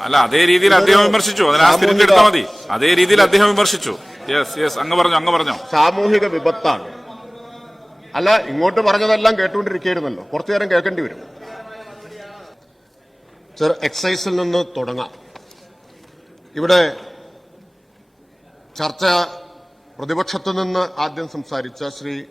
അല്ല അതേ രീതിയിൽ അദ്ദേഹം വിമർശിച്ചു. അതിനെ ആ സ്പിരിറ്റ് എടുത്താൽ മതി. അതേ രീതിയിൽ അദ്ദേഹം വിമർശിച്ചു. യെസ് യെസ് അങ്ങ് പറഞ്ഞു അങ്ങ് പറഞ്ഞു. സാമൂഹിക വിപത്താണ്. അല്ല ഇങ്ങോട്ട് പറഞ്ഞതെല്ലാം കേട്ടുകൊണ്ടിരിക്കുകയായിരുന്നല്ലോ. കുറച്ചു നേരം കേൾക്കേണ്ടി വരും. സർ എക്സൈസിൽ നിന്ന് തുടങ്ങാം. ഇവിടെ ചർച്ച പ്രതിപക്ഷത്തു നിന്ന് ആദ്യം സംസാരിച്ച ശ്രീ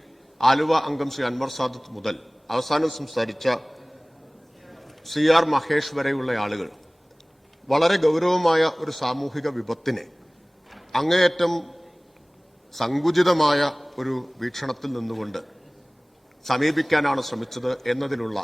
ആലുവ അംഗം ശ്രീ അൻവർ സാദത്ത് മുതൽ അവസാനം സംസാരിച്ച സി ആർ മഹേഷ് വരെയുള്ള ആളുകൾ. വളരെ ഗൗരവമായ ഒരു സാമൂഹിക വിപത്തിനെ അങ്ങേയറ്റം സങ്കുചിതമായ ഒരു വീക്ഷണത്തിൽ നിന്നുകൊണ്ട് സമീപിക്കാനാണ് ശ്രമിച്ചത് എന്നതിലുള്ള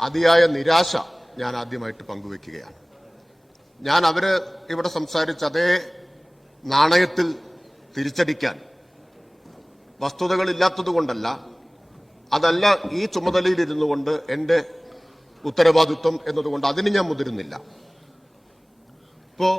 അതിയായ നിരാശ ഞാൻ ആദ്യമായിട്ട് പങ്കുവെക്കുകയാണ് ഞാൻ അവർ ഇവിടെ സംസാരിച്ച അതേ നാണയത്തിൽ തിരിച്ചടിക്കാൻ വസ്തുതകളില്ലാത്തതുകൊണ്ടല്ല അതല്ല ഈ ചുമതലയിൽ ഇരുന്നു കൊണ്ട് എന്റെ ഉത്തരവാദിത്വം എന്നതുകൊണ്ട് അതിന് ഞാൻ മുതിരുന്നില്ല. ഇപ്പോ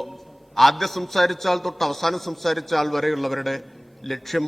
ആദ്യം സംസാരിച്ച ആൾ തൊട്ട് അവസാനം സംസാരിച്ചാൽ ആൾ വരെയുള്ളവരുടെ ലക്ഷ്യം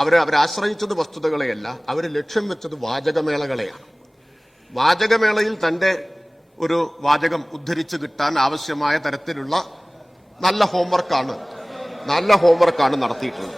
അവരെ അവരാശ്രയിച്ചത് വസ്തുതകളെയല്ല അവർ ലക്ഷ്യം വെച്ചത് വാചകമേളകളെയാണ്. വാചകമേളയിൽ തന്റെ ഒരു വാചകം ഉദ്ധരിച്ചു കിട്ടാൻ ആവശ്യമായ തരത്തിലുള്ള നല്ല ഹോംവർക്കാണ് നല്ല ഹോംവർക്കാണ് നടത്തിയിട്ടുള്ളത്.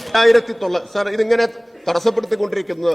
രണ്ടായിരത്തി തൊള്ള സാർ ഇതിങ്ങനെ തടസ്സപ്പെടുത്തിക്കൊണ്ടിരിക്കുന്നത്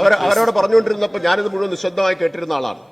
അവർ അവരോട് പറഞ്ഞുകൊണ്ടിരുന്നപ്പോൾ ഞാനിത് മുഴുവൻ നിശബ്ദമായി കേട്ടിരുന്ന ആളാണ്.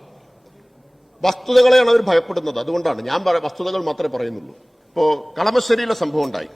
വസ്തുതകളെയാണ് അവർ ഭയപ്പെടുന്നത്. അതുകൊണ്ടാണ് ഞാൻ വസ്തുതകൾ മാത്രമേ പറയുന്നുള്ളൂ. ഇപ്പോൾ കളമശ്ശേരിയിലെ സംഭവം ഉണ്ടായി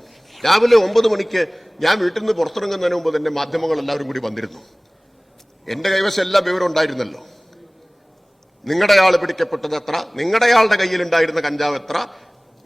രാവിലെ ഒമ്പത് മണിക്ക് ഞാൻ വീട്ടിൽ നിന്ന് പുറത്തിറങ്ങുന്നതിന് മുമ്പ് തന്നെ മാധ്യമങ്ങൾ എല്ലാവരും കൂടി വന്നിരുന്നു. എന്റെ കൈവശം എല്ലാ വിവരം ഉണ്ടായിരുന്നല്ലോ. നിങ്ങളുടെ ആൾ പിടിക്കപ്പെട്ടത് എത്ര? നിങ്ങളുടെ ആളുടെ കയ്യിലുണ്ടായിരുന്ന കഞ്ചാവ് എത്ര?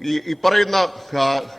ഈ ഈ പറയുന്ന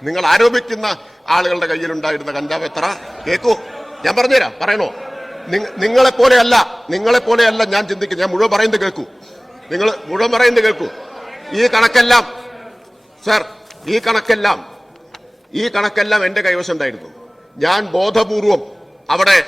നിങ്ങൾ ആരോപിക്കുന്ന ആളുകളുടെ കയ്യിലുണ്ടായിരുന്ന കഞ്ചാവ് എത്ര? കേക്കൂ. ഞാൻ പറഞ്ഞുതരാം. പറയണോ? നിങ്ങ- നിങ്ങളെപ്പോലെയല്ല നിങ്ങളെപ്പോലെയല്ല ഞാൻ ചിന്തിക്കുന്നത്. ഞാൻ മുഴുവൻ പറയുന്നത് കേൾക്കൂ. നിങ്ങൾ മുഴുവൻ പറയുന്നത് കേൾക്കൂ? ഈ കണക്കെല്ലാം സർ ഈ കണക്കെല്ലാം ഈ കണക്കെല്ലാം എന്റെ കൈവശം ഉണ്ടായിരുന്നു. ഞാൻ ബോധപൂർവം അവിടെ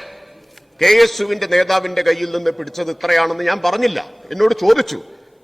കെ എസ് യുവിന്റെ നേതാവിന്റെ കയ്യിൽ നിന്ന് പിടിച്ചത് ഇത്രയാണെന്ന് ഞാൻ പറഞ്ഞില്ല. എന്നോട് ചോദിച്ചു.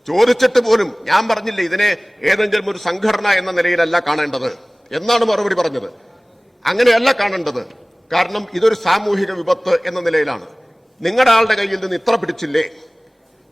ചോദിച്ചിട്ട് പോലും ഞാൻ പറഞ്ഞില്ല ഇതിനെ ഏതെങ്കിലും ഒരു സംഘടന എന്ന നിലയിലല്ല കാണേണ്ടത്. എന്നാണ് മറുപടി പറഞ്ഞത്. അങ്ങനെയല്ല കാണേണ്ടത്. കാരണം ഇതൊരു സാമൂഹിക വിപത്ത് എന്ന നിലയിലാണ്. നിങ്ങളുടെ ആളുടെ കയ്യിൽ നിന്ന് ഇത്ര പിടിച്ചില്ലേ?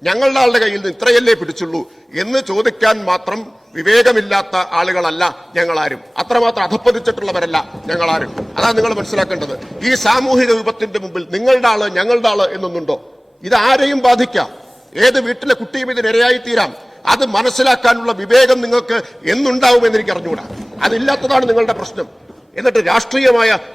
ഞങ്ങളുടെ ആളുടെ കയ്യിൽ നിന്ന് ഇത്രയല്ലേ പിടിച്ചുള്ളൂ എന്ന് ചോദിക്കാൻ മാത്രം വിവേകമില്ലാത്ത ആളുകളല്ല ഞങ്ങളാരും. അത്രമാത്രം അധപ്പതിച്ചിട്ടുള്ളവരല്ല ഞങ്ങളാരും. അതാണ് നിങ്ങൾ മനസ്സിലാക്കേണ്ടത്. ഈ സാമൂഹിക വിപത്തിന്റെ മുമ്പിൽ നിങ്ങളുടെ ആൾ ഞങ്ങളുടെ ആൾ എന്നൊന്നുണ്ടോ? ഇത് ആരെയും ബാധിക്കാം. ഏത് വീട്ടിലെ കുട്ടിയും ഇതിനിരയായി തീരാം അത് മനസ്സിലാക്കാനുള്ള വിവേകം നിങ്ങൾക്ക് എന്നുണ്ടാവുമെന്ന് എനിക്ക് അറിഞ്ഞുകൂടാ. അതില്ലാത്തതാണ് നിങ്ങളുടെ പ്രശ്നം. എന്നിട്ട് രാഷ്ട്രീയമായ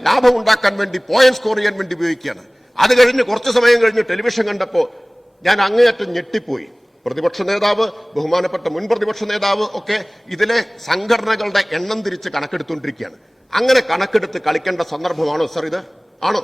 ലാഭം ഉണ്ടാക്കാൻ വേണ്ടി പോയിന്റ് സ്കോർ ചെയ്യാൻ വേണ്ടി ഉപയോഗിക്കുകയാണ്. അത് കഴിഞ്ഞ് കുറച്ച് സമയം കഴിഞ്ഞ് ടെലിവിഷൻ കണ്ടപ്പോൾ ഞാൻ അങ്ങേയറ്റം ഞെട്ടിപ്പോയി. പ്രതിപക്ഷ നേതാവ് ബഹുമാനപ്പെട്ട മുൻ പ്രതിപക്ഷ നേതാവ് ഒക്കെ ഇതിലെ സംഘടനകളുടെ എണ്ണം തിരിച്ച് കണക്കെടുത്തുകൊണ്ടിരിക്കുകയാണ്. അങ്ങനെ കണക്കെടുത്ത് കളിക്കേണ്ട സന്ദർഭമാണോ സർ ഇത്? ആണോ?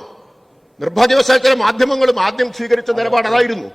നിർഭാഗ്യവശാൽ ചില മാധ്യമങ്ങളും ആദ്യം സ്വീകരിച്ച നിലപാട് അതായിരുന്നു.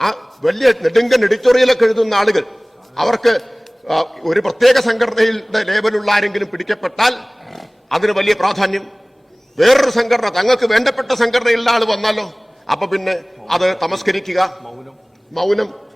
ആ വലിയ നെടുങ്കൻ എഡിറ്റോറിയലൊക്കെ എഴുതുന്ന ആളുകൾ അവർക്ക് ഒരു പ്രത്യേക സംഘടനയുടെ ലേബലുള്ള ആരെങ്കിലും പിടിക്കപ്പെട്ടാൽ അതിന് വലിയ പ്രാധാന്യം. വേറൊരു സംഘടന തങ്ങൾക്ക് വേണ്ടപ്പെട്ട സംഘടനയുള്ള ആൾ വന്നാലോ? അപ്പൊ പിന്നെ അത് തമസ്കരിക്കുക. മൗനം.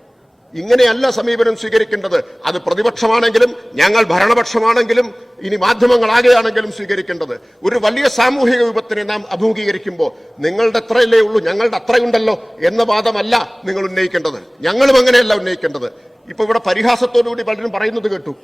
ഇങ്ങനെയല്ല സമീപനം സ്വീകരിക്കേണ്ടത്. അത് പ്രതിപക്ഷമാണെങ്കിലും ഞങ്ങൾ ഭരണപക്ഷമാണെങ്കിലും ഇനി മാധ്യമങ്ങളാകെയാണെങ്കിലും സ്വീകരിക്കേണ്ടത്. ഒരു വലിയ സാമൂഹിക വിപത്തിനെ നാം അഭിമുഖീകരിക്കുമ്പോൾ നിങ്ങളുടെ അത്രയല്ലേ ഉള്ളൂ ഞങ്ങളുടെ അത്രയുണ്ടല്ലോ എന്ന വാദമല്ല നിങ്ങൾ ഉന്നയിക്കേണ്ടത്. ഞങ്ങളും അങ്ങനെയല്ല ഉന്നയിക്കേണ്ടത്. ഇപ്പൊ ഇവിടെ പരിഹാസത്തോടുകൂടി പലരും പറയുന്നത് കേട്ടു.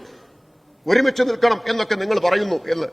ഒരുമിച്ച് നിൽക്കണം എന്നൊക്കെ നിങ്ങൾ പറയുന്നു എന്ന്.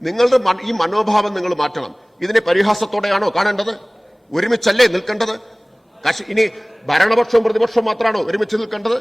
നിങ്ങളുടെ ഈ മനോഭാവം നിങ്ങൾ മാറ്റണം. ഇതിനെ പരിഹാസത്തോടെയാണോ കാണേണ്ടത്? ഒരുമിച്ചല്ലേ നിൽക്കേണ്ടത്? കക്ഷി ഇനി ഭരണപക്ഷവും പ്രതിപക്ഷവും മാത്രമാണോ ഒരുമിച്ച് നിൽക്കേണ്ടത്?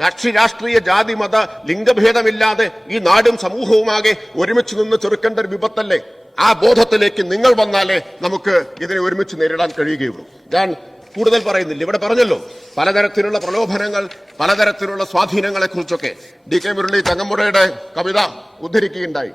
കക്ഷി രാഷ്ട്രീയ ജാതി മത ലിംഗഭേദമില്ലാതെ ഈ നാടും സമൂഹവുമാകെ ഒരുമിച്ച് നിന്ന് ചെറുക്കേണ്ട ഒരു വിപത്തല്ലേ? ആ ബോധത്തിലേക്ക് നിങ്ങൾ വന്നാലേ നമുക്ക് ഇതിനെ ഒരുമിച്ച് നേരിടാൻ കഴിയുകയുള്ളൂ. ഞാൻ കൂടുതൽ പറയുന്നില്ല. ഇവിടെ പറഞ്ഞല്ലോ പലതരത്തിലുള്ള പ്രലോഭനങ്ങൾ പലതരത്തിലുള്ള സ്വാധീനങ്ങളെ കുറിച്ചൊക്കെ ഡി കെ മുരളി തങ്ങമ്പുഴയുടെ കവിത ഉദ്ധരിക്കുകയുണ്ടായി.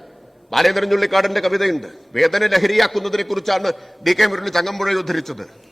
ബാലേന്ദ്രൻ ചുള്ളിക്കാടിന്റെ കവിതയുണ്ട്. വേദന ലഹരിയാക്കുന്നതിനെ കുറിച്ചാണ് ഡി കെ മുരളി ചങ്ങമ്പുഴ ഉദ്ധരിച്ചത്.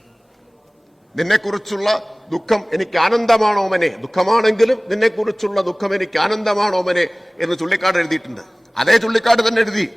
നിന്നെക്കുറിച്ചുള്ള ദുഃഖം എനിക്ക് ആനന്ദമാണോ മനെ? ദുഃഖമാണെങ്കിലും നിന്നെക്കുറിച്ചുള്ള ദുഃഖം എനിക്ക് ആനന്ദമാണോ മനെ? എന്ന് ചുള്ളിക്കാട് എഴുതിയിട്ടുണ്ട്. അതേ ചുള്ളിക്കാട് തന്നെ എഴുതി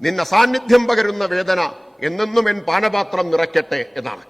നിന്ന സാന്നിധ്യം പകരുന്ന വേദന എന്നെന്നും എൻ പാനപാത്രം നിറയ്ക്കട്ടെ എന്നാണ്.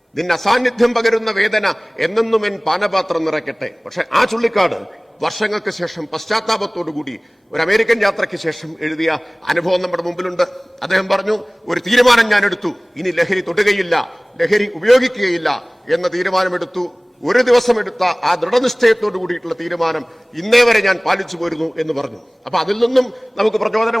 നിന്ന സാന്നിധ്യം പകരുന്ന വേദന എന്നെന്നും എൻ പാനപാത്രം നിറയ്ക്കട്ടെ. പക്ഷെ ആ ചുള്ളിക്കാട് വർഷങ്ങൾക്ക് ശേഷം പശ്ചാത്താപത്തോടുകൂടി ഒരു അമേരിക്കൻ യാത്രയ്ക്ക് ശേഷം എഴുതിയ അനുഭവം നമ്മുടെ മുമ്പിലുണ്ട്. അദ്ദേഹം പറഞ്ഞു ഒരു തീരുമാനം ഞാൻ എടുത്തു ഇനി ലഹരി തൊടുകയില്ല ലഹരി ഉപയോഗിക്കുകയില്ല എന്ന തീരുമാനമെടുത്തു. ഒരു ദിവസം എടുത്ത ആ ദൃഢനിശ്ചയത്തോടു കൂടിയിട്ടുള്ള തീരുമാനം ഇന്നേ വരെ ഞാൻ പാലിച്ചു പോരുന്നു എന്ന് പറഞ്ഞു. അപ്പൊ അതിൽ നിന്നും നമുക്ക് പ്രചോദനം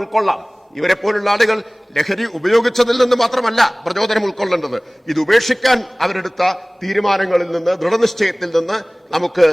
ഉൾക്കൊള്ളാം. ഇവരെ പോലുള്ള ആളുകൾ ലഹരി ഉപയോഗിച്ചതിൽ നിന്ന് മാത്രമല്ല പ്രചോദനം ഉൾക്കൊള്ളേണ്ടത്. ഇത് ഉപേക്ഷിക്കാൻ അവരെടുത്ത തീരുമാനങ്ങളിൽ നിന്ന് ദൃഢനിശ്ചയത്തിൽ നിന്ന് നമുക്ക്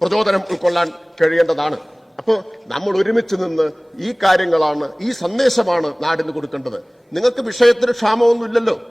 പ്രചോദനം ഉൾക്കൊള്ളാൻ കഴിയേണ്ടതാണ്. അപ്പോൾ നമ്മൾ ഒരുമിച്ച് നിന്ന് ഈ കാര്യങ്ങളാണ് ഈ സന്ദേശമാണ് നാടിന് കൊടുക്കേണ്ടത്. നിങ്ങൾക്ക് വിഷയത്തിന് ക്ഷാമമൊന്നുമില്ലല്ലോ.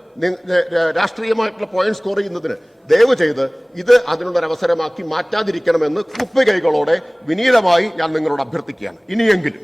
രാഷ്ട്രീയമായിട്ടുള്ള പോയിന്റ് സ്കോർ ചെയ്യുന്നതിന്. ദയവ് ചെയ്ത് ഇത് അതിനുള്ളൊരവസരമാക്കി മാറ്റാതിരിക്കണമെന്ന് കുപ്പികൈകളോടെ വിനീതമായി ഞാൻ നിങ്ങളോട് അഭ്യർത്ഥിക്കുകയാണ്. ഇനിയെങ്കിലും.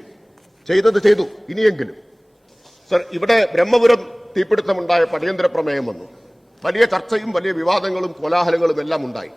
ചെയ്തത് ചെയ്തു. ഇനിയെങ്കിലും. സർ ഇവിടെ ബ്രഹ്മപുരം തീപിടുത്തമുണ്ടായ പടിയന്തര പ്രമേയം വന്നു. വലിയ ചർച്ചയും വലിയ വിവാദങ്ങളും കോലാഹലങ്ങളും എല്ലാം ഉണ്ടായി.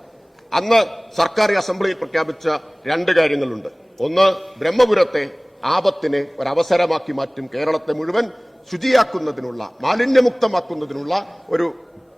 അന്ന് സർക്കാർ അസംബ്ലിയിൽ പ്രഖ്യാപിച്ച രണ്ട് കാര്യങ്ങളുണ്ട്. ഒന്ന് ബ്രഹ്മപുരത്തെ ആപത്തിനെ ഒരവസരമാക്കി മാറ്റും കേരളത്തെ മുഴുവൻ ശുചിയാക്കുന്നതിനുള്ള മാലിന്യമുക്തമാക്കുന്നതിനുള്ള ഒരു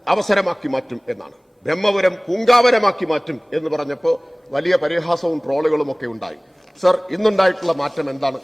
അവസരമാക്കി മാറ്റും എന്നാണ്. ബ്രഹ്മപുരം പൂങ്കാവനമാക്കി മാറ്റും എന്ന് പറഞ്ഞപ്പോൾ വലിയ പരിഹാസവും ട്രോളുകളും ഒക്കെ ഉണ്ടായി. സർ ഇന്നുണ്ടായിട്ടുള്ള മാറ്റം എന്താണ്?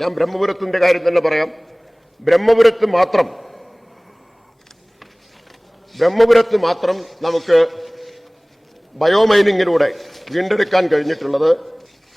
ഞാൻ ബ്രഹ്മപുരത്തിന്റെ കാര്യം തന്നെ പറയാം. ബ്രഹ്മപുരത്ത് മാത്രം ബ്രഹ്മപുരത്ത് മാത്രം നമുക്ക് ബയോമൈനിങ്ങിലൂടെ വീണ്ടെടുക്കാൻ കഴിഞ്ഞിട്ടുള്ളത്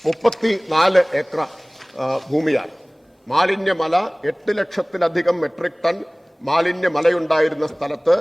മുപ്പത്തി നാല് ഏക്കർ ഭൂമിയാണ്. മാലിന്യമല എട്ട് ലക്ഷത്തിലധികം മെട്രിക് ടൺ മാലിന്യമലയുണ്ടായിരുന്ന സ്ഥലത്ത്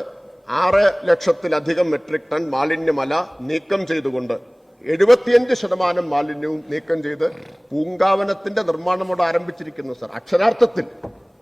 ആറ് ലക്ഷത്തിലധികം മെട്രിക് ടൺ മാലിന്യമല നീക്കം ചെയ്തുകൊണ്ട് എഴുപത്തിയഞ്ച് ശതമാനം മാലിന്യവും നീക്കം ചെയ്ത് പൂങ്കാവനത്തിന്റെ നിർമ്മാണം ആരംഭിച്ചിരിക്കുന്നു സർ. അക്ഷരാർത്ഥത്തിൽ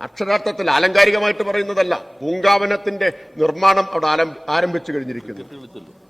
അക്ഷരാർത്ഥത്തിൽ ആലങ്കാരികമായിട്ട് പറയുന്നതല്ല. പൂങ്കാവനത്തിന്റെ നിർമ്മാണം അവിടെ ആരംഭിച്ചു കഴിഞ്ഞിരിക്കുന്നു.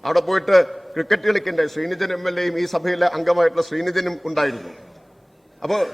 അവിടെ പോയിട്ട് ക്രിക്കറ്റ് കളിക്കണ്ടേ ശ്രീനിജൻ എം എൽ എയും ഈ സഭയിലെ അംഗമായിട്ടുള്ള ശ്രീനിജനും ഉണ്ടായിരുന്നു. അപ്പോൾ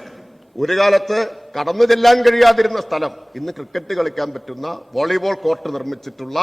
ഒരു കാലത്ത് കടന്നു ചെല്ലാൻ കഴിയാതിരുന്ന സ്ഥലം ഇന്ന് ക്രിക്കറ്റ് കളിക്കാൻ പറ്റുന്ന വോളിബോൾ കോർട്ട് നിർമ്മിച്ചിട്ടുള്ള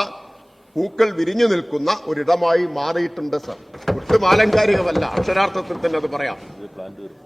പൂക്കൾ വിരിഞ്ഞു നിൽക്കുന്ന ഒരിടമായി മാറിയിട്ടുണ്ട് സർ. ഒട്ടും ആലങ്കാരികമല്ല. അക്ഷരാർത്ഥത്തിൽ തന്നെ അത് പറയാം.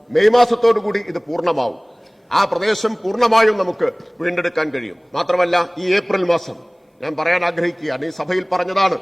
മെയ് മാസത്തോടു കൂടി ഇത് പൂർണമാവും. ആ പ്രദേശം പൂർണമായും നമുക്ക് വീണ്ടെടുക്കാൻ കഴിയും. മാത്രമല്ല ഈ ഏപ്രിൽ മാസം ഞാൻ പറയാൻ ആഗ്രഹിക്കുകയാണ്. ഈ സഭയിൽ പറഞ്ഞതാണ്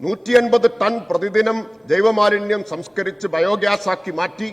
നൂറ്റി അൻപത് ടൺ പ്രതിദിനം ജൈവമാലിന്യം സംസ്കരിച്ച് ബയോഗ്യാസ് ആക്കി മാറ്റി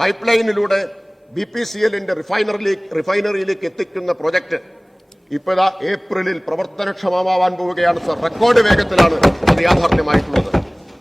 പൈപ്പ് ലൈനിലൂടെ ബി പി സി എല്ലിന്റെ റിഫൈനറിലേക്ക് റിഫൈനറിയിലേക്ക് എത്തിക്കുന്ന പ്രൊജക്ട് ഇപ്പോഴാ ഏപ്രിലിൽ പ്രവർത്തനക്ഷമമാവാൻ പോവുകയാണ് സർ. റെക്കോർഡ് വേഗത്തിലാണ് അത് യാഥാർത്ഥ്യമായിട്ടുള്ളത്.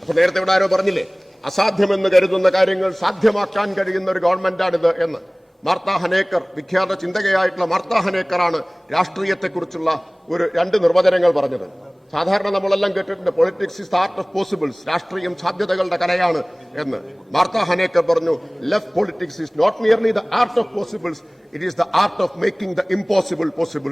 അപ്പൊ നേരത്തെ ഇവിടെ ആരോ പറഞ്ഞില്ലേ അസാധ്യമെന്ന് കരുതുന്ന കാര്യങ്ങൾ സാധ്യമാക്കാൻ കഴിയുന്ന ഒരു ഗവൺമെന്റാണിത് എന്ന്. മാർത്ത ഹനേക്കർ വിഖ്യാത ചിന്തകയായിട്ടുള്ള മാർത്ത ഹനേക്കറാണ് രാഷ്ട്രീയത്തെക്കുറിച്ചുള്ള ഒരു രണ്ട് നിർവചനങ്ങൾ പറഞ്ഞത്. സാധാരണ നമ്മളെല്ലാം കേട്ടിട്ടുണ്ട് politics is art of possibles രാഷ്ട്രീയം സാധ്യതകളുടെ കലയാണ് എന്ന്. മാർത്ത ഹനേക്കർ പറഞ്ഞു left politics is not merely the art of possibles it is the art of making the impossible possible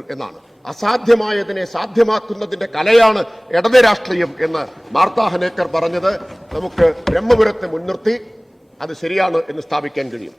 എന്നാണ്. അസാധ്യമായതിനെ സാധ്യമാക്കുന്നതിന്റെ കലയാണ് ഇടത് രാഷ്ട്രീയം എന്ന് മാർത്ത ഹനേക്കർ പറഞ്ഞത്. നമുക്ക് ബ്രഹ്മപുരത്തെ മുൻനിർത്തി അത് ശരിയാണ് എന്ന് സ്ഥാപിക്കാൻ കഴിയും.